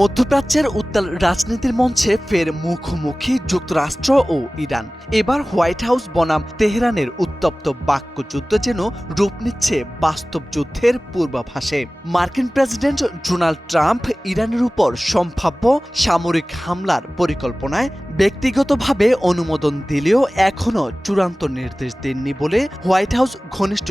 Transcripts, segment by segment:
মধ্যপ্রাচ্যের উত্তাল রাজনীতির মঞ্চে ফের মুখোমুখি যুক্তরাষ্ট্র ও ইরান। এবার হোয়াইট হাউস বনাম তেহরানের উত্তপ্ত বাক্যযুদ্ধ যেন রূপ নিচ্ছে বাস্তব যুদ্ধের পূর্বাভাসে। মার্কিন প্রেসিডেন্ট ডোনাল্ড ট্রাম্প ইরানের উপর সম্ভাব্য সামরিক হামলার পরিকল্পনায় ব্যক্তিগতভাবে অনুমোদন দিলেও এখনও চূড়ান্ত নির্দেশ দেননি বলে হোয়াইট হাউস ঘনিষ্ঠ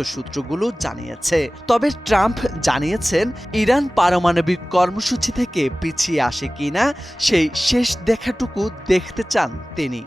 সূত্রগুলো জানিয়েছে। তবে ট্রাম্প জানিয়েছেন, ইরান পারমাণবিক কর্মসূচি থেকে পিছিয়ে আসে কিনা, সেই শেষ দেখাটুকু দেখতে চান তিনি।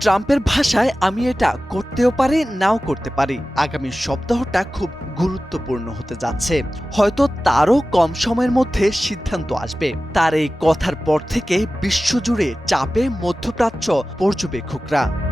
ট্রাম্পের ভাষায় আমি এটা করতেও পারি, নাও করতে পারি। আগামী সপ্তাহটা খুব গুরুত্বপূর্ণ হতে যাচ্ছে। হয়তো তারও কম সময়ের মধ্যে সিদ্ধান্ত আসবে। তার এই কথার পর থেকে বিশ্বজুড়ে চাপে মধ্যপ্রাচ্য পর্যবেক্ষকরা।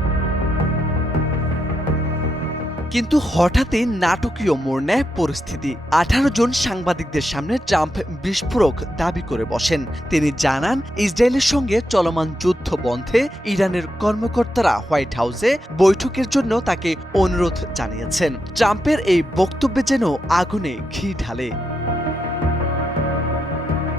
কিন্তু হঠাৎই নাটকীয় মোড় নেয় পরিস্থিতি। আঠারো জন সাংবাদিকদের সামনে ট্রাম্প বিস্ফোরক দাবি করে বসেন। তিনি জানান, ইসরায়েলের সঙ্গে চলমান যুদ্ধ বন্ধে ইরানের কর্মকর্তারা হোয়াইট হাউসে বৈঠকের জন্য তাকে অনুরোধ জানিয়েছেন। ট্রাম্পের এই বক্তব্যে যেন আগুনে ঘি ঢালে।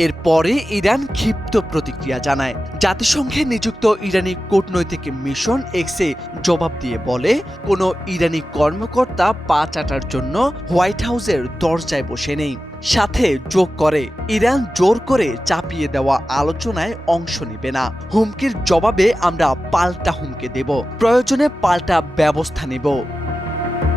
এরপরে ইরান ক্ষিপ্ত প্রতিক্রিয়া জানায়। জাতিসংঘে নিযুক্ত ইরানি কূটনৈতিক মিশন এক্সে জবাব দিয়ে বলে, কোনো ইরানি কর্মকর্তা পা চাটার জন্য হোয়াইট হাউসের দরজায় বসে নেই। সাথে যোগ করে, ইরান জোর করে চাপিয়ে দেওয়া আলোচনায় অংশ নেবে না। হুমকির জবাবে আমরা পাল্টা হুমকি দেব। প্রয়োজনে পাল্টা ব্যবস্থা নেব।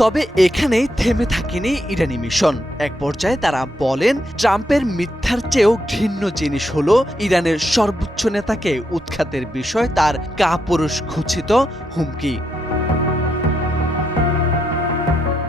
তবে এখানেই থেমে থাকেনি ইরানি মিশন। এক পর্যায়ে তারা বলেন, ট্রাম্পের মিথ্যার চেয়েও ঘৃণ্য জিনিস হল ইরানের সর্বোচ্চ নেতাকে উৎখাতের বিষয় তার কাপুরুষ ঘোষিত হুমকি।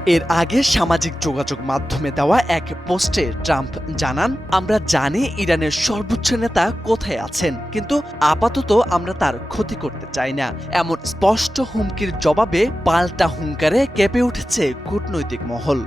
এর আগে সামাজিক যোগাযোগ মাধ্যমে দেওয়া এক পোস্টে ট্রাম্প জানান, আমরা জানি ইরানের সর্বোচ্চ নেতা কোথায় আছেন, কিন্তু আপাতত আমরা তার ক্ষতি করতে চাই না। এমন স্পষ্ট হুমকির জবাবে পাল্টা হুঙ্কারে কেঁপে উঠেছে কূটনৈতিক মহল।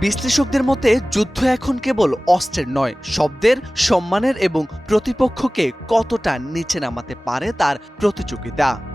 বিশ্লেষকদের মতে, যুদ্ধ এখন কেবল অস্ত্রের নয়, শব্দের, সম্মানের এবং প্রতিপক্ষকে কতটা নিচে নামাতে পারে তার প্রতিযোগিতা।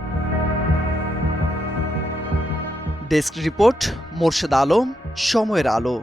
ডেস্ক রিপোর্ট মোর্শেদ আলম সময়ের আলো।